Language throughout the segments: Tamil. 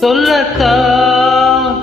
சொல்லத்தா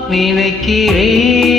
நினைக்கிறேன்.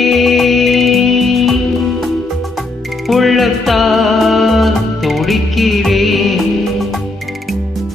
உள்ளத்தான் துடிக்கிறேன்.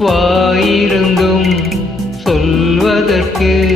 வாயிருந்தும் சொல்வதற்கு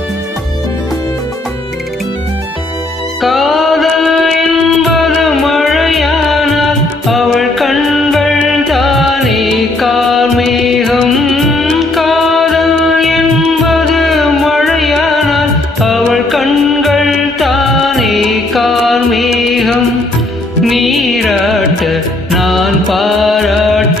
நீராட்ட நான் பாராட்ட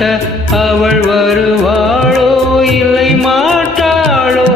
அவள் வருவாளோ இல்லை மாட்டாளோ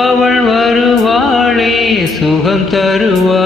அவள் வருவாளே சுகம் தருவாள்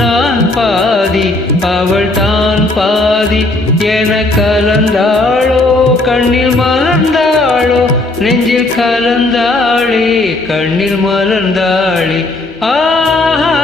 நான் பாதி அவள் தான் பாதி. என கலந்தாளோ கண்ணில் மலர்ந்தாளோ நெஞ்சில் கலந்தாளே கண்ணில் மலர்ந்தாளே. ஆஹா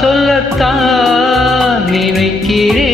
சொல்லத்தான் நினைக்கிறேன்.